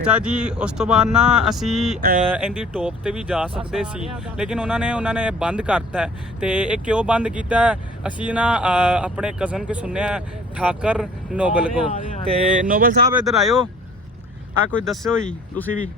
ਅੱਛਾ ਜੀ ਉਸ ਤੋਂ ਬਾਅਦ ਨਾ ਅਸੀਂ ਇਹਦੀ ਟੋਪ ਤੇ ਵੀ ਜਾ ਸਕਦੇ ਸੀ। ਲੇਕਿਨ ਉਹਨਾਂ ਨੇ ਉਹਨਾਂ ਨੇ ਬੰਦ ਕਰਤਾ। ਤੇ ਇਹ ਕਿਉਂ ਬੰਦ ਕੀਤਾ? ਅਸੀਂ ਨਾ ਆਪਣੇ ਕਜ਼ਨ ਕੋ ਸੁਣਿਆ ਠਾਕਰ ਨੋਬਲ ਕੋ। ਤੇ ਨੋਬਲ ਸਾਹਿਬ ਇੱਧਰ ਆਇਓ। ਆ ਕੋਈ ਦੱਸਿਓ ਹੀ ਤੁਸੀਂ ਵੀ।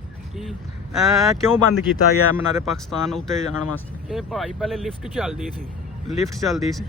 ਕਿਉਂ ਬੰਦ ਕੀਤਾ ਗਿਆ ਮਨਾਰੇ ਪਾਕਿਸਤਾਨ ਉੱਤੇ ਜਾਣ ਵਾਸਤੇ? ਇਹ ਭਾਈ ਪਹਿਲੇ ਲਿਫਟ ਚੱਲਦੀ ਸੀ। ਲਿਫਟ ਚੱਲਦੀ ਸੀ।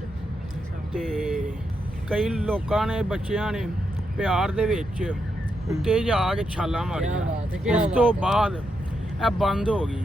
ਤੇ ਕਈ ਲੋਕਾਂ ਨੇ ਬੱਚਿਆਂ ਨੇ ਪਿਆਰ ਦੇ ਵਿੱਚ ਉੱਤੇ ਜਾ ਕੇ ਛਾਲਾਂ ਮਾਰੀਆਂ। ਉਸ ਤੋਂ ਬਾਅਦ ਇਹ ਬੰਦ ਹੋ ਗਈ।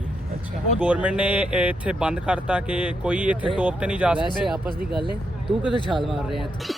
ਗਵਰਨਮੈਂਟ ਨੇ ਇੱਥੇ ਬੰਦ ਕਰਤਾ ਕਿ ਕੋਈ ਇੱਥੇ ਟੋਪ ਤੇ ਨਹੀਂ ਜਾ ਵੈਸੇ ਸਕਦੇ। ਆਪਸ ਦੀ ਗੱਲ ਹੈ ਤੂੰ ਕਿਦੋਂ ਛਾਲ ਮਾਰ ਰਿਹਾ ਇੱਥੇ?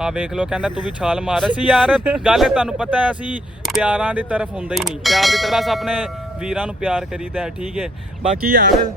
ਆ ਵੇਖ ਲੋ ਕਹਿੰਦਾ ਤੂੰ ਵੀ ਛਾਲ ਮਾਰ। ਅਸੀਂ ਯਾਰ ਗੱਲ ਹੈ ਤੁਹਾਨੂੰ ਪਤਾ ਹੈ ਅਸੀਂ ਪਿਆਰਾਂ ਦੀ ਤਰਫ ਹੁੰਦਾ ਹੀ ਨਹੀਂ। ਪਿਆਰ ਦੀ ਤਰਫ ਬਸ ਆਪਣੇ ਵੀਰਾਂ ਨੂੰ ਪਿਆਰ ਕਰੀਦਾ ਹੈ ਠੀਕ ਹੈ। ਬਾਕੀ ਯਾਰ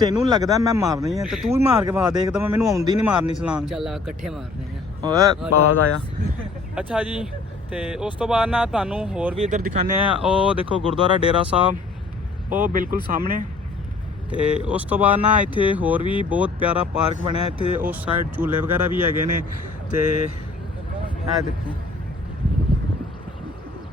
ਤੈਨੂੰ ਲੱਗਦਾ ਮੈਂ ਮਾਰਨੀ ਹੈ ਤੇ ਤੂੰ ਹੀ ਮਾਰ ਕੇ ਬਾਤ ਦੇਖਦਾ ਮੈਂ ਮੈਨੂੰ ਆਉਂਦੀ ਨਹੀਂ ਮਾਰਨੀ ਸਲਾਮ। ਚੱਲ ਆ ਇਕੱਠੇ ਮਾਰਨੇ ਆ। ਓਏ ਬਾਜ਼ ਆਇਆ। ਅੱਛਾ ਜੀ ਤੇ ਉਸ ਤੋਂ ਬਾਅਦ ਨਾ ਤੁਹਾਨੂੰ ਹੋਰ ਵੀ ਇੱਧਰ ਦਿਖਾਣੇ ਆ ਉਹ ਦੇਖੋ ਗੁਰਦੁਆਰਾ ਡੇਰਾ ਸਾਹਿਬ ਉਹ ਬਿਲਕੁਲ ਸਾਹਮਣੇ। ਤੇ ਉਸ ਤੋਂ ਬਾਅਦ ਨਾ ਇੱਥੇ ਹੋਰ ਵੀ ਬਹੁਤ ਪਿਆਰਾ ਪਾਰਕ ਬਣਿਆ। ਇੱਥੇ ਉਸ ਸਾਈਡ ਝੂਲੇ ਵਗੈਰਾ ਵੀ ਹੈਗੇ ਨੇ। ਤੇ ਇਹ ਦੇਖੋ।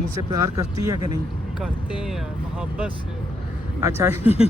ਇਨਸੇ ਪਿਆਰ ਕਰਤੀ ਹੈ ਕਿ ਨਹੀਂ? ਕਰਤੇ ਆ ਮੁਹੱਬਤ ਸੇ।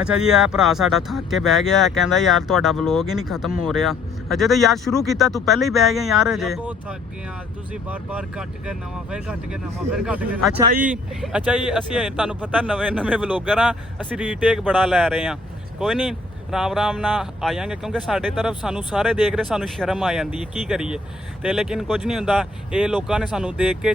ਅੱਛਾ ਜੀ ਇਹ ਭਰਾ ਸਾਡਾ ਥੱਕ ਕੇ ਬਹਿ ਗਿਆ ਕਹਿੰਦਾ ਯਾਰ ਤੁਹਾਡਾ ਵਲੋਗ ਹੀ ਨਹੀਂ ਖਤਮ ਹੋ ਰਿਹਾ। ਅਜੇ ਤਾਂ ਯਾਰ ਸ਼ੁਰੂ ਕੀਤਾ ਤੂੰ ਪਹਿਲੇ ਹੀ ਬਹਿ ਗਿਆ ਯਾਰ ਅਜੇ ਬਹੁਤ ਥੱਕ ਗਏ ਆ ਤੁਸੀਂ ਬਾਰ-ਬਾਰ ਕੱਟ ਕੇ ਨਵਾਂ ਫਿਰ ਕੱਟ ਕੇ ਨਵਾਂ ਫਿਰ ਕੱਟ ਕੇ ਅੱਛਾ ਜੀ ਅੱਛਾ ਜੀ ਅਸੀਂ ਤੁਹਾਨੂੰ ਪਤਾ ਨਵੇਂ ਨਵੇਂ ਵਲੋਗਰ ਆ ਅਸੀਂ ਰੀਟੇਕ ਬੜਾ ਲੈ ਰਹੇ ਆ। ਕੋਈ ਨਹੀਂ ਰਾਮ ਰਾਮ ਨਾਲ ਆ ਜਾਾਂਗੇ ਕਿਉਂਕਿ ਸਾਡੇ ਤਰਫ ਸਾਨੂੰ ਸਾਰੇ ਦੇਖ ਰਹੇ ਸਾਨੂੰ ਸ਼ਰਮ ਆ ਜਾਂਦੀ ਹੈ ਕੀ ਕਰੀਏ? ਤੇ ਲੇਕਿਨ ਕੁਝ ਨਹੀਂ ਹੁੰਦਾ ਇਹ ਲੋਕਾਂ ਨੇ ਸਾਨੂੰ ਦੇਖ ਕੇ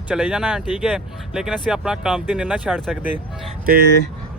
ਚਲੇ ਜਾਣਾ ਠੀਕ ਹੈ? ਲੇਕਿਨ ਅਸੀਂ ਆਪਣਾ ਕੰਮ ਤੇ ਨਹੀਂ ਨਾ ਛੱਡ ਸਕਦੇ। ਤੇ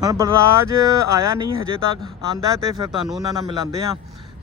ਹੁਣ ਬਲਰਾਜ ਆਇਆ ਨਹੀਂ ਹਜੇ ਤੱਕ ਆਂਦਾ ਤੇ ਫਿਰ ਤੁਹਾਨੂੰ ਉਹਨਾਂ ਨਾਲ ਮਿਲਾਉਂਦੇ ਆ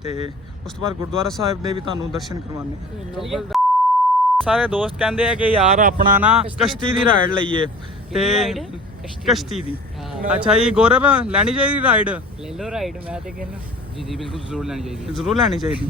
ਤੇ ਉਸ ਤੋਂ ਬਾਅਦ ਗੁਰਦੁਆਰਾ ਸਾਹਿਬ ਦੇ ਵੀ ਤੁਹਾਨੂੰ ਦਰਸ਼ਨ ਕਰਵਾਉਂਦੇ ਸਾਰੇ ਦੋਸਤ ਕਹਿੰਦੇ ਆ ਕਿ ਯਾਰ ਆਪਣਾ ਨਾ ਕਸ਼ਤੀ ਦੀ ਰਾਈਡ ਲਈਏ ਤੇ ਕਸ਼ਤੀ ਦੀ। ਅੱਛਾ ਜੀ ਗੌਰਵ ਲੈਣੀ ਚਾਹੀਦੀ ਰਾਈਡ ਲੈ ਲੋ ਰਾਈਡ ਮੈਂ ਤੇ ਕਹਿੰਦਾ। ਜੀ ਜੀ ਬਿਲਕੁਲ ਜ਼ਰੂਰ ਲੈਣੀ ਚਾਹੀਦੀ ਜ਼ਰੂਰ ਲੈਣੀ ਚਾਹੀਦੀ।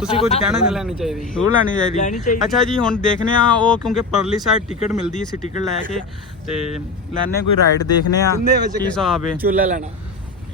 ਤੁਸੀਂ ਕੁਝ ਕਹਿਣਾ ਚਾਹੁੰਦੇ? ਲੈਣੀ ਚਾਹੀਦੀ ਜ਼ਰੂਰ ਲੈਣੀ ਲੈਣੀ ਚਾਹੀਦੀ। ਚਾਹੀਦੀ। ਅੱਛਾ ਜੀ ਹੁਣ ਦੇਖਨੇ ਆ ਉਹ ਕਿਉਂਕਿ ਪਰਲੀ ਸਾਈਡ ਟਿਕਟ ਮਿਲਦੀ ਸੀ ਟਿਕਟ ਲੈ ਕੇ। ਤੇ ਲੈਣੇ ਕੋਈ ਰਾਈਡ ਦੇਖਨੇ ਆ ਕਿੰਨੇ ਕੀ ਹਿਸਾਬ ਹੈ। ਚੁੱਲਾ ਲੈਣਾ?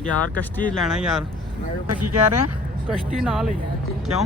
ਯਾਰ ਕਸ਼ਤੀ ਲੈਣਾ ਯਾਰ। ਕੀ ਕਹਿ ਰਹੇ ਆ? ਕਸ਼ਤੀ ਨਾਲ ਹੀ ਕਿਉਂ?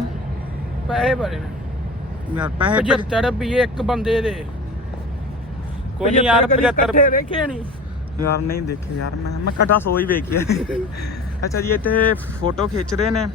ਪੈਸੇ ਭਰੇ ਨੇ। ਯਾਰ ਪੈਸੇ 75 ਰੁਪਏ ਇੱਕ ਬੰਦੇ ਦੇ। ਕੋਈ ਨਹੀਂ ਯਾਰ 75 ਇਕੱਠੇ ਵੇਖੇ ਨਹੀਂ ਯਾਰ ਨਹੀਂ ਦੇਖੇ ਯਾਰ ਮੈਂ ਮੈਂ ਕਟਾ ਸੋ ਹੀ ਵੇਖਿਆ ਅੱਛਾ ਜੀ ਇੱਥੇ ਫੋਟੋ ਖਿੱਚ ਰਹੇ ਨੇ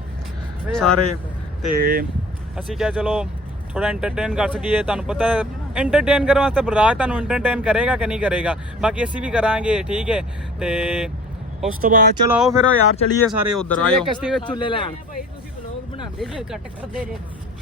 ਸਾਰੇ ਤੇ ਅਸੀਂ ਕਿਹਾ ਚਲੋ ਥੋੜਾ ਐਂਟਰਟੇਨ ਕਰ ਸਕੀਏ ਤੁਹਾਨੂੰ ਪਤਾ ਐਂਟਰਟੇਨ ਕਰਨ ਵਾਸਤੇ ਬਰਾਜ ਤੁਹਾਨੂੰ ਐਂਟਰਟੇਨ ਕਰੇਗਾ ਕਿ ਨਹੀਂ ਕਰੇਗਾ। ਬਾਕੀ ਅਸੀਂ ਵੀ ਕਰਾਂਗੇ ਠੀਕ ਹੈ। ਤੇ ਉਸ ਤੋਂ ਬਾਅਦ ਚਲੋ ਆਓ ਫਿਰ ਯਾਰ ਚਲੀਏ ਸਾਰੇ ਉਧਰ ਆਇਓ। ਕਸ਼ਤੀ ਵਿੱਚ ਚੁੱਲੇ ਲੈਣ। ਭਾਈ ਤੁਸੀਂ ਵਲੌਗ ਬਣਾਉਂਦੇ ਜੇ ਕੱਟ ਕਰਦੇ ਜੇ।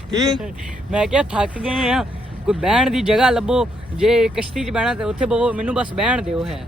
ਕੀ? ਮੈਂ ਕਿਹਾ ਥੱਕ ਗਏ ਆ ਕੋਈ ਬਹਿਣ ਦੀ ਜਗ੍ਹਾ ਲੱਭੋ। ਜੇ ਕਸ਼ਤੀ 'ਚ ਬਹਿਣਾ ਤੇ ਉੱਥੇ ਬਵੋ ਮੈਨੂੰ ਬਸ ਬਹਿਣ ਦਿਓ ਹੈ।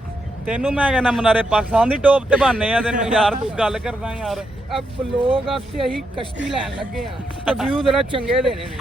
ਤੈਨੂੰ ਮੈਂ ਕਹਿੰਦਾ ਮਨਾਰੇ ਪਾਕਿਸਤਾਨ ਦੀ ਟੋਪ ਤੇ ਬਾਨੇ ਆ ਤੈਨੂੰ ਯਾਰ ਤੂੰ ਗੱਲ ਕਰਦਾ ਯਾਰ। ਅਬ ਲੋਕ ਆਸਤੇ ਅਸੀਂ ਕਸ਼ਤੀ ਲੈਣ ਲੱਗੇ ਆ ਤੇ ਵਿਊ ਜਰਾ ਚੰਗੇ ਦੇਣੇ ਨੇ।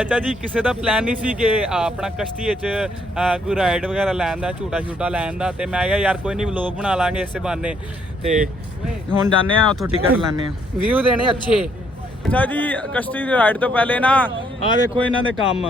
ਅੱਛਾ ਜੀ ਕਿਸੇ ਦਾ ਪਲਾਨ ਨਹੀਂ ਸੀ ਕਿ ਆ, ਆਪਣਾ ਕਸ਼ਤੀ ਵਿੱਚ ਆ, ਕੋਈ ਰਾਈਡ ਵਗੈਰਾ ਲੈਣ ਦਾ ਝੂਟਾ ਝੂਟਾ ਲੈਣ ਦਾ ਤੇ ਮੈਂ ਕਿਹਾ ਯਾਰ ਕੋਈ ਨਹੀਂ ਵਲੋਗ ਬਣਾ ਲਾਂਗੇ ਇਸੇ ਬਹਾਨੇ। ਤੇ ਹੁਣ ਜਾਂਦੇ ਆ ਉੱਥੋਂ ਟਿਕਟ ਲੈਣੇ ਆ। ਵਿਊ ਦੇਣੇ ਅੱਛੇ। ਅੱਛਾ ਜੀ ਕਸ਼ਤੀ ਦੀ ਰਾਈਡ ਤੋਂ ਪਹਿਲੇ ਨਾ ਆ ਦੇਖੋ ਇਹਨਾਂ ਦੇ ਕੰਮ।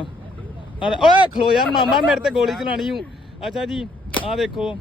ਓਏ ਖਲੋ ਜਾ ਮਾਮਾ ਮੇਰੇ ਤੇ ਗੋਲੀ ਚਲਾਣੀ ਹੂੰ। ਅੱਛਾ ਜੀ ਆ ਦੇਖੋ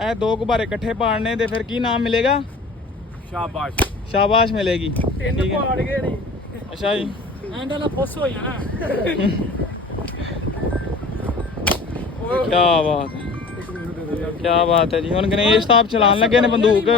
ਇਹ ਦੋ ਗੁਬਾਰੇ ਇਕੱਠੇ ਪਾੜਨੇ ਤੇ ਫਿਰ ਕੀ ਨਾਮ ਮਿਲੇਗਾ ਸ਼ਾਬਾਸ਼ ਸ਼ਾਬਾਸ਼ ਮਿਲੇਗੀ ਤਿੰਨ ਠੀਕ ਹੈ ਪਾੜ ਗਏ ਨਹੀਂ ਅੱਛਾ ਜੀ ਐਂਦਾ ਲਾ ਫੁੱਸ ਹੋ ਜਾਣਾ ਕੀ ਬਾਤ ਹੈ ਕੀ ਬਾਤ ਹੈ ਜੀ ਹੁਣ ਗਣੇਸ਼ ਸਾਹਿਬ ਚਲਾਉਣ ਲੱਗੇ ਨੇ ਬੰਦੂਕ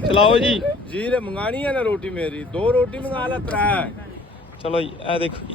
ਚਲਾਓ ਜੀ ਜੀ ਤੇ ਮੰਗਾਣੀ ਹੈ ਨਾ ਰੋਟੀ ਮੇਰੀ ਦੋ ਰੋਟੀ ਮੰਗਾ ਲੈ ਤਰਾ ਚਲੋ ਜੀ ਇਹ ਦੇਖੋ ਜੀ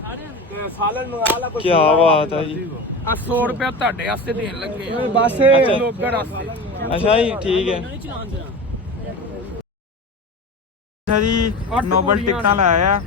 ਤੇ ਸਾਲਨ ਮੰਗਾ ਲੈ ਕੀ ਬਾਤ ਹੈ ਜੀ। ਆ 100 ਰੁਪਏ ਤੁਹਾਡੇ ਵਾਸਤੇ ਦੇਣ ਲੱਗੇ ਆ। ਬਸ। ਲੋਗਰ ਵਾਸਤੇ। ਅੱਛਾ ਜੀ ਠੀਕ ਹੈ। ਅੱਛਾ ਜੀ ਨੋਬਲ ਟਿਕਟਾਂ ਲਾਇਆ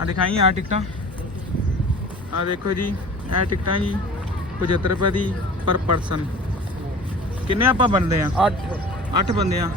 ਆ ਦਿਖਾਈ ਆ ਟਿਕਟਾਂ। ਆ ਦੇਖੋ ਜੀ ਇਹ ਟਿਕਟਾਂ ਜੀ 75 ਰੁਪਏ ਦੀ ਪਰ ਪਰਸਨ। ਕਿੰਨੇ ਆਪਾਂ ਬਣਦੇ ਆ? 8 8 ਬੰਦੇ ਆ।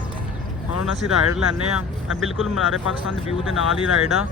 ਹੁਣ ਅਸੀਂ ਰਾਈਡ ਲੈਣੇ ਆ। ਇਹ ਬਿਲਕੁਲ ਮਨਾਰੇ ਪਾਕਿਸਤਾਨ ਦੇ ਵਿਊ ਦੇ ਨਾਲ ਹੀ ਰਾਈਡ ਆ।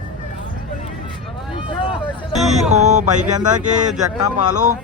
ਜੀ ਉਹ ਬਾਈ ਕਹਿੰਦਾ ਕਿ ਜੈਕਟਾਂ ਪਾ ਲਓ।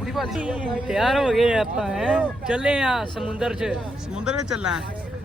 ਤਿਆਰ ਹੋ ਗਏ ਆਪਾਂ ਹੈ? ਚੱਲੇ ਆ ਸਮੁੰਦਰ 'ਚ। ਸਮੁੰਦਰ ਵਿੱਚ ਚੱਲਾਂ।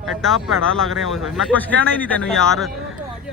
ਐਡਾ ਭੈੜਾ ਲੱਗ ਰਿਹਾ ਹੋਏ ਮੈਂ ਕੁਝ ਕਹਿਣਾ ਹੀ ਨਹੀਂ ਤੈਨੂੰ ਯਾਰ।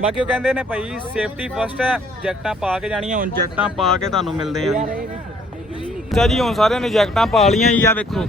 ਬਾਕੀ ਉਹ ਕਹਿੰਦੇ ਨੇ ਭਾਈ ਸੇਫਟੀ ਫਸਟ ਹੈ। ਜੈਕਟਾਂ ਪਾ ਕੇ ਜਾਣੀਆਂ ਹੁਣ ਜੈਕਟਾਂ ਪਾ ਕੇ ਤੁਹਾਨੂੰ ਮਿਲਦੇ ਆ। ਅੱਛਾ ਜੀ ਹੁਣ ਸਾਰਿਆਂ ਨੇ ਜੈਕਟਾਂ ਪਾ ਲੀਆਂ ਹੀ ਆ ਵੇਖੋ।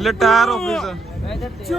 ਲਟਾਰ ਆਫਿਸ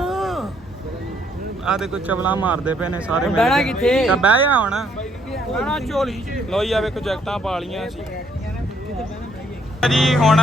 ਆ ਦੇਖੋ ਚਵਲਾ ਮਾਰਦੇ ਪਏ ਨੇ ਸਾਰੇ ਬਹਿਣਾ ਕੇ। ਕਿੱਥੇ? ਬਹਿ ਜਾ ਹੁਣ। ਨਾ ਝੋਲੀ 'ਚ। ਲੋ ਜੀ ਆ ਵੇਖੋ ਜੈਕਟਾਂ ਪਾ ਲੀਆਂ ਸੀ ਜੀ ਹੁਣ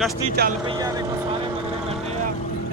ਕਸ਼ਤੀ ਚੱਲ ਪਈ ਆ ਦੇਖੋ ਸਾਰੇ ਬੰਦੇ ਬੈਠੇ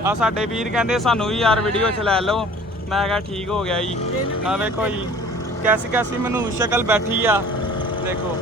ਆ। ਆ ਸਾਡੇ ਵੀਰ ਕਹਿੰਦੇ ਸਾਨੂੰ ਵੀ ਯਾਰ ਵੀਡੀਓ ਚ ਲੈ ਲਓ। ਮੈਂ ਕਿਹਾ ਠੀਕ ਹੋ ਗਿਆ ਜੀ। ਆ ਵੇਖੋ ਜੀ ਕੈਸੀ ਕੈਸੀ ਮੈਨੂੰ ਸ਼ਕਲ ਬੈਠੀ ਆ। ਦੇਖੋ।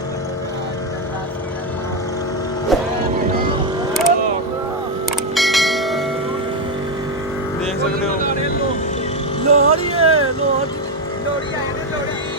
ਦੇਖ ਸਕਦੇ ਹੋ। ਲੋਹੜੀ ਲੋਹੜੀ। ਲੋਹੜੀ ਆਏ ਨੇ ਲੋਹੜੀ।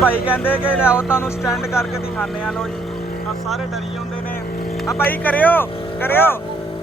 ਭਾਈ ਕਹਿੰਦੇ ਕਿ ਲਿਆਓ, ਤੁਹਾਨੂੰ ਸਟੈਂਡ ਕਰਕੇ ਦਿਖਾਣੇ ਆ ਲੋ ਜੀ ਆ ਸਾਰੇ ਡਰੀ ਜਾਂਦੇ ਨੇ। ਆ ਭਾਈ ਕਰਿਓ ਕਰਿਓ।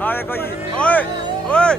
ਆ ਵੇਖੋ ਜੀ। ਓਏ ਓਏ।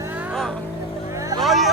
ਲੋ ਜੀ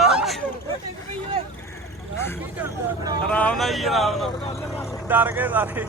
ਆਰਾਮ ਨਾਲ ਜੀ, ਆਰਾਮ ਨਾਲ। ਡਰ ਗਏ ਸਾਰੇ।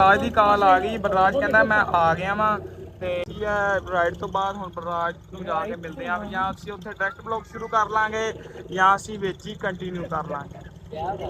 ਬਲਰਾਜ ਦੀ ਕਾਲ ਆ ਗਈ। ਬਲਰਾਜ ਕਹਿੰਦਾ, ਮੈਂ ਆ ਗਿਆ ਵਾਂ। ਤੇ ਕੀ ਹੈ ਰਾਈਡ ਤੋਂ ਬਾਅਦ ਹੁਣ ਬਲਰਾਜ ਨੂੰ ਜਾ ਕੇ ਮਿਲਦੇ ਆਂ ਜਾਂ ਅਸੀਂ ਉੱਥੇ ਡਾਇਰੈਕਟ ਬਲੌਗ ਸ਼ੁਰੂ ਕਰ ਲਾਂਗੇ ਜਾਂ ਅਸੀਂ ਵਿੱਚ ਹੀ ਕੰਟੀਨਿਊ ਕਰ ਲਾਂਗੇ।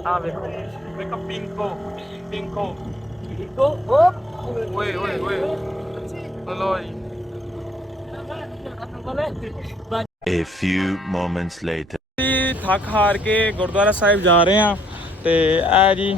ਆ ਵੇਖੋ ਵੇਖੋ ਪਿੰਕੋ ਪਿੰਕੋ। ਓਏ ਓਏ ਓਏ। ਹਲੋ ਜੀ। A few moments later. ਥੱਕ ਹਾਰ ਕੇ ਗੁਰਦੁਆਰਾ ਸਾਹਿਬ ਜਾ ਰਹੇ ਆ ਤੇ ਇਹ ਜੀ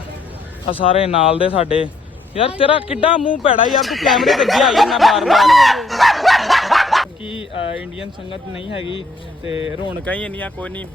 ਆ ਸਾਰੇ ਨਾਲ ਦੇ ਸਾਡੇ ਯਾਰ ਤੇਰਾ ਕਿੱਡਾ ਮੂੰਹ ਭੈੜਾ ਯਾਰ ਤੂੰ ਕੈਮਰੇ ਤੇ ਅੱਗੇ ਆਈ ਨਾ ਬਾਰ ਬਾਰ ਕਿ ਇੰਡੀਅਨ ਸੰਗਤ ਨਹੀਂ ਹੈਗੀ ਤੇ ਰੌਣਕਾਂ ਹੀ ਇੰਨੀਆਂ ਕੋਈ ਨਹੀਂ।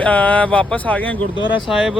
ਅ, ਵਾਪਸ ਆ ਗਏ ਗੁਰਦੁਆਰਾ ਸਾਹਿਬ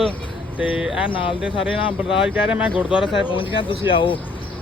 ਤੇ ਇਹ ਨਾਲ ਦੇ ਸਾਰੇ ਨਾ ਬਲਰਾਜ ਕਹਿ ਰਹੇ ਮੈਂ ਗੁਰਦੁਆਰਾ ਸਾਹਿਬ ਪਹੁੰਚ ਗਿਆ ਤੁਸੀਂ ਆਓ।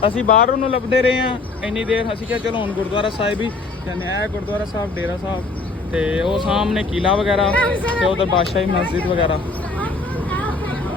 ਅਸੀਂ ਬਾਹਰ ਉਹਨੂੰ ਲੱਭਦੇ ਰਹੇ ਆ ਇੰਨੀ ਦੇਰ ਅਸੀਂ ਕਿਹਾ ਚਲੋ ਹੁਣ ਗੁਰਦੁਆਰਾ ਸਾਹਿਬ ਹੀ ਜਾਂਦੇ ਆ ਗੁਰਦੁਆਰਾ ਸਾਹਿਬ ਡੇਰਾ ਸਾਹਿਬ ਤੇ ਉਹ ਸਾਹਮਣੇ ਕਿਲਾ ਵਗੈਰਾ ਤੇ ਉਧਰ ਬਾਦਸ਼ਾਹੀ ਮਸਜਿਦ ਵਗੈਰਾ।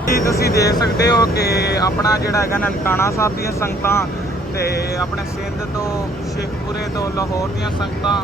ਕੀ ਤੁਸੀਂ ਦੇਖ ਸਕਦੇ ਹੋ ਕਿ ਆਪਣਾ ਜਿਹੜਾ ਹੈਗਾ ਨਨਕਾਣਾ ਸਾਹਿਬ ਦੀਆਂ ਸੰਗਤਾਂ ਤੇ ਆਪਣੇ ਸਿੰਧ ਤੋਂ ਸ਼ੇਖਪੁਰੇ ਤੋਂ ਲਾਹੌਰ ਦੀਆਂ ਸੰਗਤਾਂ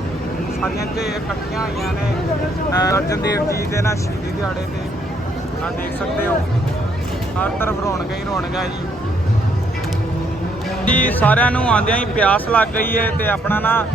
ਸਾਰੀਆਂ ਤੇ ਇਕੱਠੀਆਂ ਹੋਈਆਂ ਨੇ। ਅਰਜਨ ਦੇਵ ਜੀ ਦੇ ਨਾ ਸ਼ਹੀਦੀ ਦਿਹਾੜੇ ਤੇ ਆ ਦੇਖ ਸਕਦੇ ਹੋ। ਹਰ ਤਰਫ ਰੌਣਕਾਂ ਹੀ ਰੌਣਕਾਂ ਜੀ। ਜੀ, ਸਾਰਿਆਂ ਨੂੰ ਆਂਦਿਆਂ ਹੀ ਪਿਆਸ ਲੱਗ ਗਈ ਹੈ ਤੇ ਆਪਣਾ ਨਾ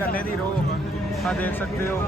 ਗੰਨੇ ਦੀ ਰੋਹ ਆ। ਦੇਖ ਸਕਦੇ ਹੋ।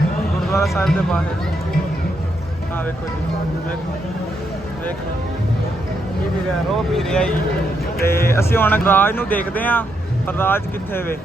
ਗੁਰਦੁਆਰਾ ਸਾਹਿਬ ਦੇ ਬਾਹਰ। ਆ ਵੇਖੋ ਜੀ, ਵੇਖੋ ਵੇਖੋ। ਕੀ ਵੀ ਰਿਹਾ ਰੋ ਪੀ ਰਿਹਾ ਜੀ। ਤੇ ਅਸੀਂ ਹੁਣ ਰਾਜ ਨੂੰ ਦੇਖਦੇ ਆਂ ਪਰ ਰਾਜ ਕਿੱਥੇ ਵੇ।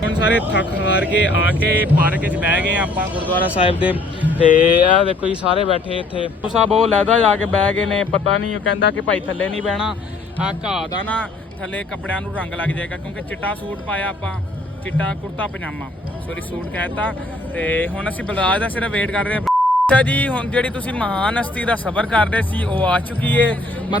ਹੁਣ ਸਾਰੇ ਥੱਕ ਹਾਰ ਕੇ ਆ ਕੇ ਪਾਰਕ 'ਚ ਬਹਿ ਗਏ ਆਪਾਂ ਗੁਰਦੁਆਰਾ ਸਾਹਿਬ ਦੇ। ਤੇ ਇਹ ਦੇਖੋ ਜੀ, ਸਾਰੇ ਬੈਠੇ ਇੱਥੇ। ਉਹ ਸਾਹਿਬ ਉਹ ਲੈਦਾ ਜਾ ਕੇ ਬਹਿ ਗਏ ਨੇ, ਪਤਾ ਨਹੀਂ ਉਹ ਕਹਿੰਦਾ ਕਿ ਭਾਈ ਥੱਲੇ ਨਹੀਂ ਬਹਿਣਾ। ਆ ਘਾਹ ਦਾ ਨਾ ਥੱਲੇ ਕੱਪੜਿਆਂ ਨੂੰ ਰੰਗ ਲੱਗ ਜਾਏਗਾ, ਕਿਉਂਕਿ ਚਿੱਟਾ ਸੂਟ ਪਾਇਆ ਆਪਾਂ। ਚਿੱਟਾ ਕੁੜਤਾ ਪਜਾਮਾ। ਸੋਰੀ ਸੂਟ ਕਹਿਤਾ ਤੇ ਹੁਣ ਅਸੀਂ ਬਲਰਾਜ ਦਾ ਸਿਰਫ ਵੇਟ ਕਰ ਰਹੇ ਹਾਂ। ਅੱਛਾ ਜੀ, ਹੁਣ ਜਿਹੜੀ ਤੁਸੀਂ ਮਹਾਨ ਹਸਤੀ ਦਾ ਸਬਰ ਕਰਦੇ ਸੀ, ਉਹ ਆ ਚੁੱਕੀ ਏ। ਮੈਂ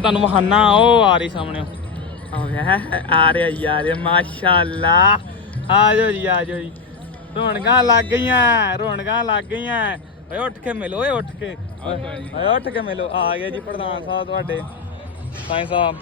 ਤੁਹਾਨੂੰ ਵਹਾਨਾ, ਉਹ ਆ ਰਹੀ ਸਾਹਮਣੇ। ਆ ਗਿਆ ਆ ਰਿਹਾ ਯਾਰ ਮਾਸ਼ਾਅੱਲਾ। ਆ ਜਾਓ ਜੀ, ਆ ਜਾਓ ਜੀ। ਰੌਣਕਾਂ ਲੱਗ ਗਈਆਂ, ਰੌਣਕਾਂ ਲੱਗ ਗਈਆਂ। ਓਏ, ਉੱਠ ਕੇ ਮਿਲੋ, ਓਏ, ਉੱਠ ਕੇ। ਓਏ, ਉੱਠ ਕੇ ਮਿਲੋ। ਆ ਗਏ ਜੀ ਪ੍ਰਧਾਨ ਸਾਹਿਬ ਤੁਹਾਡੇ। ਸਾਈਂ ਸਾਹਿਬ।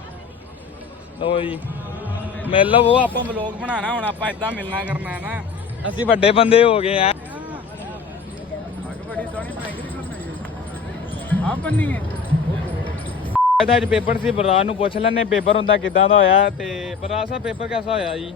ਲੋ ਜੀ। ਮਿਲ ਲਵੋ, ਆਪਾਂ ਵਲੋਗ ਬਣਾਣਾ ਹੁਣ ਆਪਾਂ ਇਦਾਂ ਮਿਲਣਾ ਕਰਨਾ, ਹੈ ਨਾ। ਅਸੀਂ ਵੱਡੇ ਬੰਦੇ ਹੋ ਗਏ ਆ। ਬੜੀ ਸੋਹਣੀ ਆ ਬੰਨੀ ਹੈ? ਇਹਦਾ ਅੱਜ ਪੇਪਰ ਸੀ ਬਰਾੜ ਨੂੰ ਪੁੱਛ ਲੈਣੇ ਪੇਪਰ ਹੁੰਦਾ ਕਿਦਾਂ ਦਾ ਹੋਇਆ ਤੇ ਬਰਾੜ ਸਾਹਿਬ ਪੇਪਰ ਕਿਹਦਾ ਹੋਇਆ ਜੀ?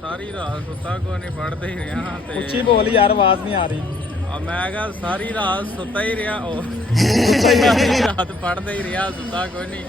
ਸਾਰੀ ਰਾਤ ਸੁੱਤਾ ਕੋ ਨਹੀਂ ਪੜਦਾ ਹੀ ਰਿਹਾ ਤੇ ਉੱਚੀ ਬੋਲ ਯਾਰ ਆਵਾਜ਼ ਨਹੀਂ ਆ ਰਹੀ। ਆ ਮੈਂ ਕਿਹਾ ਸਾਰੀ ਰਾਤ ਸੁੱਤਾ ਹੀ ਰਿਹਾ ਉਹ ਸਾਰੀ ਰਾਤ ਪੜਦਾ ਹੀ ਰਿਹਾ ਸੁੱਤਾ ਕੋਈ ਨਹੀਂ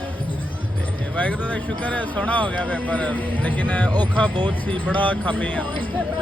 ਤੇ ਵਾਹਿਗੁਰੂ ਦਾ ਸ਼ੁਕਰ ਹੈ, ਸੋਹਣਾ ਹੋ ਗਿਆ ਪੇਪਰ। ਲੇਕਿਨ ਔਖਾ ਬਹੁਤ ਸੀ, ਬੜਾ ਖੱਪੇ ਆ।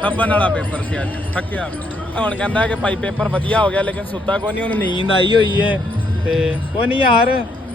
ਖੱਬਣ ਵਾਲਾ ਪੇਪਰ ਸੀ ਅੱਜ, ਥੱਕਿਆ। ਹੁਣ ਕਹਿੰਦਾ ਕਿ ਭਾਈ ਪੇਪਰ ਵਧੀਆ ਹੋ ਗਿਆ, ਲੇਕਿਨ ਸੁੱਤਾ ਕੋਈ ਨਹੀਂ ਉਹਨੂੰ ਨੀਂਦ ਆਈ ਹੋਈ ਹੈ ਤੇ ਕੋਈ ਨਹੀਂ ਯਾਰ,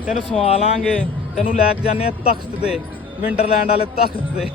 ਤੈਨੂੰ ਸਵਾ ਲਾਂਗੇ। ਤੈਨੂੰ ਲੈ ਕੇ ਜਾਂਦੇ ਆ ਤਖਤ ਤੇ, ਵਿੰਟਰਲੈਂਡ ਵਾਲੇ ਤਖਤ ਤੇ।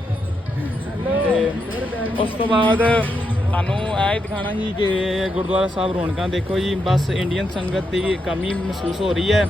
ਤੇ ਉਸ ਤੋਂ ਬਾਅਦ ਤੁਹਾਨੂੰ ਇਹ ਹੀ ਦਿਖਾਣਾ ਸੀ ਕਿ ਗੁਰਦੁਆਰਾ ਸਾਹਿਬ ਰੌਣਕਾਂ ਦੇਖੋ ਜੀ, ਬਸ ਇੰਡੀਅਨ ਸੰਗਤ ਦੀ ਕਮੀ ਮਹਿਸੂਸ ਹੋ ਰਹੀ ਹੈ।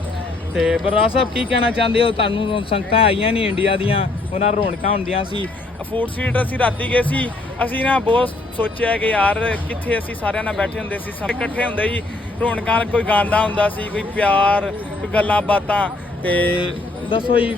ਤੇ ਬਰਰਾ ਸਾਹਿਬ, ਕੀ ਕਹਿਣਾ ਚਾਹੁੰਦੇ ਹੋ? ਤੁਹਾਨੂੰ ਸੰਗਤਾਂ ਆਈਆਂ ਨਹੀਂ ਇੰਡੀਆ ਦੀਆਂ, ਉਹਨਾਂ ਰੌਣਕਾਂ ਹੁੰਦੀਆਂ ਸੀ। ਫੂਡ ਸਟਰੀਟ ਅਸੀਂ ਰਾਤੀ ਗਏ ਸੀ। ਅਸੀਂ ਨਾ ਬਹੁਤ ਸੋਚਿਆ ਕਿ ਯਾਰ, ਕਿੱਥੇ ਅਸੀਂ ਸਾਰਿਆਂ ਨਾਲ ਬੈਠੇ ਹੁੰਦੇ ਸੀ ਸਾਰੇ ਇਕੱਠੇ ਹੁੰਦੇ ਸੀ। ਰੌਣਕਾਂ ਕੋਈ ਗਾਉਂਦਾ ਹੁੰਦਾ ਸੀ, ਕੋਈ ਪਿਆਰ, ਕੋਈ ਗੱਲਾਂ ਬਾਤਾਂ। ਤੇ ਦੱਸੋ ਜੀ।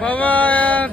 ਬਾਬਾ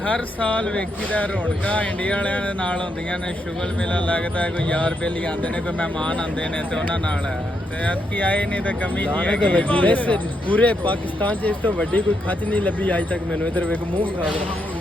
ਹਰ ਸਾਲ ਵੇਖੀਦਾ ਰੌਣਕਾਂ ਇੰਡੀਆ ਵਾਲਿਆਂ ਦੇ ਨਾਲ ਹੁੰਦੀਆਂ ਨੇ ਸ਼ੁਗਲ ਮੇਲਾ ਲੱਗਦਾ ਕੋਈ ਯਾਰ ਬੇਲੀ ਆਉਂਦੇ ਨੇ ਕੋਈ ਮਹਿਮਾਨ ਆਉਂਦੇ ਨੇ ਤੇ ਉਹਨਾਂ ਨਾਲ। ਤੇ ਐਤਕੀ ਆਏ ਨਹੀਂ ਤਾਂ ਕਮੀ ਜੀ ਹੈ ਵੈਸੇ ਪੂਰੇ ਪਾਕਿਸਤਾਨ 'ਚ ਇਸ ਤੋਂ ਵੱਡੀ ਕੋਈ ਖੱਚ ਨਹੀਂ ਲੱਭੀ ਅੱਜ ਤੱਕ ਮੈਨੂੰ ਇਧਰ ਵੇਖ ਮੂੰਹ ਖਾ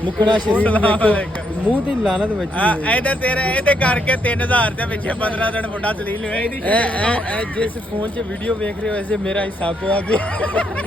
ਮੁਕੜਾ ਵੇਖੋ ਮੂੰਹ ਦੀ ਲਾਨਤ ਹੈ। ਇਹਦੇ ਤੇਰੇ ਇਹਦੇ ਕਰਕੇ 3000 ਦੇ ਪਿੱਛੇ 15 ਦਿਨ ਮੁੰਡਾ ਦਲੀਲ ਹੋਇਆ ਇਹਦੀ। ਇਹ ਜਿਸ ਫੋਨ 'ਚ ਵੀਡੀਓ ਵੇਖ ਰਹੇ ਹੋ ਐਸੇ ਮੇਰਾ ਹਿਸਾਬ ਪਿਆ ਵੀ।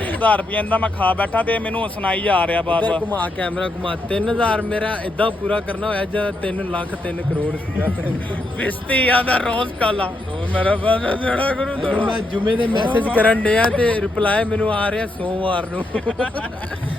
1000 ਰੁਪਏ ਦਾ ਮੈਂ ਖਾ ਬੈਠਾ ਤੇ ਮੈਨੂੰ ਸੁਣਾਈ ਜਾ ਰਿਹਾ ਬਾਰ ਇਧਰ ਬਾਰ। ਘੁਮਾ ਕੈਮਰਾ ਘੁਮਾ। ਤਿੰਨ 3000 ਮੇਰਾ ਇਦਾਂ ਪੂਰਾ ਕਰਨਾ ਹੋਇਆ ਜਦ 3 ਲੱਖ 3 ਕਰੋੜ ਸੀਗਾ। ਬਿਸਤੀ ਆਦਾ ਰੋਜ਼ ਕਾਲਾ। ਉਹ ਮੇਰਾ ਬਾਜ਼ਾ ਜਿਹੜਾ ਕਰੂ ਮੈਨੂੰ ਮੈਂ ਜੁਮੇ ਦੇ ਮੈਸੇਜ ਕਰਨ ਡਿਆ ਤੇ ਰਿਪਲਾਈ ਮੈਨੂੰ ਆ ਰਿਹਾ ਸੋਮਵਾਰ ਨੂੰ।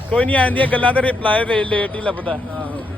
ਕੋਈ ਨਹੀਂ ਆਂਦੀਆਂ ਗੱਲਾਂ ਤੇ ਰਿਪਲਾਈ ਵੇ ਲੇਟ ਹੀ ਲੱਭਦਾ।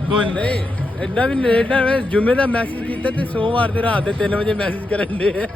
ਕੋਈ ਨਹੀਂ ਇੰਨਾ ਵੀ ਲੇਟ ਨਾ ਮੈਂ ਜੁਮੇ ਦਾ ਮੈਸੇਜ ਕੀਤਾ ਤੇ ਸੋਮਵਾਰ ਦੇ ਰਾਤ ਦੇ 3 ਵਜੇ ਮੈਸੇਜ ਕਰਨ ਡੇ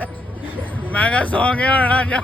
ਮੈਂ ਕਿਹਾ ਸੌਂ ਗਿਆ ਹੋਣਾ ਜਾ?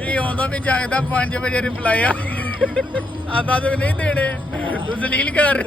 ਇਹ ਉਦੋਂ ਵੀ ਜਾਗਦਾ 5 ਵਜੇ ਰਿਪਲਾਈ ਆ। ਆਦਾ ਤੂੰ ਨਹੀਂ ਦੇਣੇ। ਤੂੰ ਜ਼ਲੀਲ ਕਰ।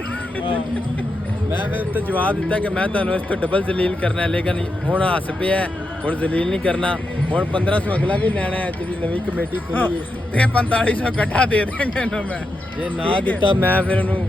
ਮੈਂ ਫਿਰ ਉੱਤੇ ਜਵਾਬ ਦਿੱਤਾ ਕਿ ਮੈਂ ਤੁਹਾਨੂੰ ਇਸ ਤੋਂ ਡਬਲ ਜ਼ਲੀਲ ਕਰਨਾ ਹੈ ਲੇਕਿਨ ਹੁਣ ਹੱਸ ਪਿਆ ਹੈ, ਹੁਣ ਜ਼ਲੀਲ ਨਹੀਂ ਕਰਨਾ। ਹੁਣ 1500 ਅਗਲਾ ਵੀ ਲੈਣਾ ਹੈ ਜਿਹੜੀ ਨਵੀਂ ਕਮੇਟੀ ਖੁੱਲੀ ਹੈ। ਤੇ 4500 ਇਕੱਠਾ ਦੇ ਦੇਂਗੇ ਇਹਨੂੰ ਮੈਂ। ਜੇ ਨਾ ਦਿੱਤਾ ਮੈਂ ਫਿਰ ਉਹਨੂੰ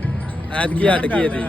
ਐਤਕੀ ਹਟ ਗਈ ਇਹਦੀ।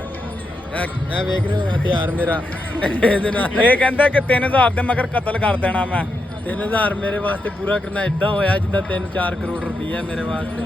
ਇਹ ਇਹ ਵੇਖ ਰਹੇ ਹੋ ਹਥਿਆਰ ਮੇਰਾ। ਇਹਦੇ ਨਾਲ ਇਹ ਕਹਿੰਦਾ ਕਿ 3000 ਦੇ ਮਗਰ ਕਤਲ ਕਰ ਦੇਣਾ ਮੈਂ। 3000 ਮੇਰੇ ਵਾਸਤੇ ਪੂਰਾ ਕਰਨਾ ਇਦਾਂ ਹੋਇਆ ਜਿੱਦਾਂ 3-4 ਕਰੋੜ ਰੁਪਈਆ ਮੇਰੇ ਵਾਸਤੇ।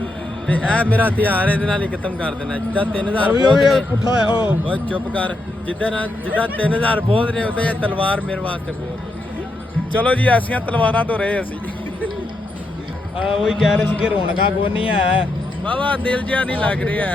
ਤੇ ਇਹ ਮੇਰਾ ਹਥਿਆਰ ਇਹਦੇ ਨਾਲ ਹੀ ਖਤਮ ਕਰ ਦੇਣਾ। ਜਿੱਦਾਂ 3000 ਬਹੁਤ ਨੇ। ਪੁੱਠਾ ਹੋਇਆ ਓਏ ਚੁੱਪ ਕਰ। ਜਿੱਦਾਂ ਜਿੱਦਾਂ 3000 ਬਹੁਤ ਨੇ ਉਦਾਂ ਇਹ ਤਲਵਾਰ ਮੇਰੇ ਵਾਸਤੇ ਬਹੁਤ ਚਲੋ ਜੀ ਐਸੀਆਂ ਤਲਵਾਰਾਂ ਤੋਂ ਰਹੇ ਅਸੀਂ। ਆ ਉਹੀ ਕਹਿ ਰਹੇ ਸੀ ਕਿ ਰੌਣਕਾਂ ਕੋਈ ਨਹੀਂ ਹੈ। ਬਾਬਾ ਦਿਲ ਜਿਹਾ ਨਹੀਂ ਲੱਗ ਰਿਹਾ।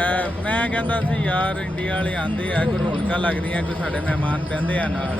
ਮੈਂ ਕਹਿੰਦਾ ਸੀ ਯਾਰ ਇੰਡੀਆ ਵਾਲੇ ਆਂਦੇ ਆ ਕੋਈ ਰੌਣਕਾਂ ਲੱਗਦੀਆਂ ਕੋਈ ਸਾਡੇ ਮਹਿਮਾਨ ਪੈਂਦੇ ਆ ਨਾਲ।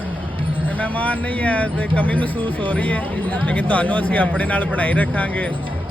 ਤੇ ਮਹਿਮਾਨ ਨਹੀਂ ਹੈ ਤੇ ਕਮੀ ਮਹਿਸੂਸ ਹੋ ਰਹੀ ਹੈ। ਲੇਕਿਨ ਤੁਹਾਨੂੰ ਅਸੀਂ ਆਪਣੇ ਨਾਲ ਬਣਾਈ ਰੱਖਾਂਗੇ।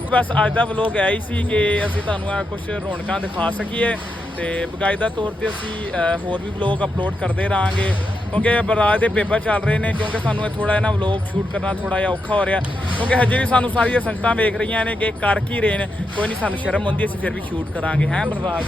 ਬਸ ਅੱਜ ਦਾ ਵਲੋਗ ਐ ਹੀ ਸੀ ਕਿ ਅਸੀਂ ਤੁਹਾਨੂੰ ਆ ਕੁਝ ਰੌਣਕਾਂ ਦਿਖਾ ਸਕੀਏ ਤੇ ਬਕਾਇਦਾ ਤੌਰ ਤੇ ਅਸੀਂ ਹੋਰ ਵੀ ਵਲੋਗ ਅਪਲੋਡ ਕਰਦੇ ਰਹਾਂਗੇ। ਕਿਉਂਕਿ ਬਰਾਜ ਦੇ ਪੇਪਰ ਚੱਲ ਰਹੇ ਨੇ ਕਿਉਂਕਿ ਸਾਨੂੰ ਇਹ ਥੋੜਾ ਜਿਹਾ ਵਲੋਗ ਸ਼ੂਟ ਕਰਨਾ ਥੋੜਾ ਜਿਹਾ ਔਖਾ ਹੋ ਰਿਹਾ। ਕਿਉਂਕਿ ਹਜੇ ਵੀ ਸਾਨੂੰ ਸਾਰੀਆਂ ਸੰਗਤਾਂ ਵੇਖ ਰਹੀਆਂ ਨੇ ਕਿ ਕਰ ਕੀ ਰਹੇ ਨੇ। ਕੋਈ ਨਹੀਂ ਸਾਨੂੰ ਸ਼ਰਮ ਆਉਂਦੀ ਅਸੀਂ ਫਿਰ ਵੀ ਸ਼ੂਟ ਕਰਾਂਗੇ ਹੈ ਬਰਾਜ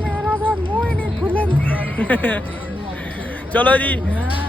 ਮੇਰਾ ਤਾਂ ਮੂੰਹ ਹੀ ਨਹੀਂ ਖੁੱਲਣ ਚਲੋ ਜੀ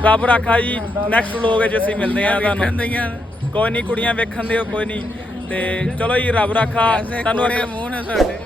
ਰੱਬ ਰਾਖਾ ਜੀ। ਨੈਕਸਟ ਵਲੋਗ ਵਿੱਚ ਅਸੀਂ ਮਿਲਦੇ ਹਾਂ ਤੁਹਾਨੂੰ। ਕੋਈ ਨਹੀਂ ਕੁੜੀਆਂ ਵੇਖਣ ਦਿਓ ਕੋਈ ਨਹੀਂ। ਤੇ ਚਲੋ ਜੀ ਰੱਬ ਰਾਖਾ। ਤੁਹਾਨੂੰ ਅੱਗੇ ਮੂੰਹ ਨੇ ਸਾਡੇ।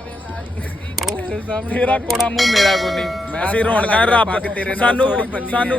ਤੇਰਾ ਕੋੜਾ ਮੂੰਹ ਮੇਰਾ ਕੋਈ ਨਹੀਂ। ਅਸੀਂ ਰੌਣਕਾਂ ਰੱਬ ਸਾਨੂੰ ਸਾਨੂੰ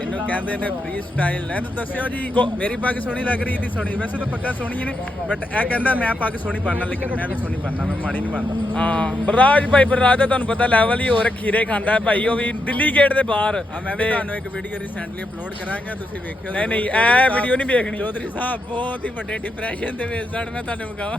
ਇਹਨੂੰ ਕਹਿੰਦੇ ਨੇ ਫ੍ਰੀ ਸਟਾਈਲ ਹੈ ਤਾਂ ਦੱਸਿਓ ਜੀ ਮੇਰੀ ਪੱਗ ਸੋਹਣੀ ਲੱਗ ਰਹੀ ਦੀ ਸੋਹਣੀ। ਵੈਸੇ ਤਾਂ ਪੱਗਾਂ ਸੋਹਣੀਆਂ ਨੇ ਬਟ ਇਹ ਕਹਿੰਦਾ ਮੈਂ ਪੱਗ ਸੋਹਣੀ ਪਾਣਾ ਲੇਕਿਨ ਮੈਂ ਵੀ ਸੋਹਣੀ ਪਾਣਾ ਮੈਂ ਮਾੜੀ ਨਹੀਂ ਪਾਉਂਦਾ ਹਾਂ ਬਰਾਜ ਭਾਈ ਬਰਾਜ ਦਾ ਤੁਹਾਨੂੰ ਪਤਾ ਲੈਵਲ ਹੀ ਹੋਰ ਖੀਰੇ ਖਾਂਦਾ ਹੈ ਭਾਈ ਉਹ ਵੀ ਦਿੱਲੀ ਗੇਟ ਦੇ ਬਾਹਰ। ਮੈਂ ਵੀ ਤੁਹਾਨੂੰ ਇੱਕ ਵੀਡੀਓ ਰੀਸੈਂਟਲੀ ਅਪਲੋਡ ਕਰਾਂਗਾ ਤੁਸੀਂ ਵੇਖਿਓ ਨਹੀਂ, ਨਹੀਂ। ਇਹ video ਨਹੀਂ ਵੇਖਣੀ। ਚੌਧਰੀ ਸਾਹਿਬ ਬਹੁਤ ਹੀ ਵੱਡੇ ਡਿਪਰੈਸ਼ਨ ਦੇ ਵਿੱਚ ਸਨ ਮੈਂ ਤੁਹਾਨੂੰ ਵਿਖਾਵਾਂ।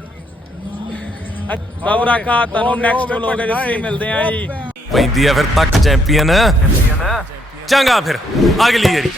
ਰੱਬ ਰਾਖਾ ਤੁਹਾਨੂੰ ਨੈਕਸਟ ਵਲੋਗ ਵਿੱਚ ਅਸੀਂ ਮਿਲਦੇ ਹਾਂ ਜੀ। ਪੈਂਦੀ ਆ ਫਿਰ ਤੱਕ ਚੈਂਪੀਅਨ। ਚੰਗਾ ਫਿਰ ਅਗਲੀ ਵਾਰੀ।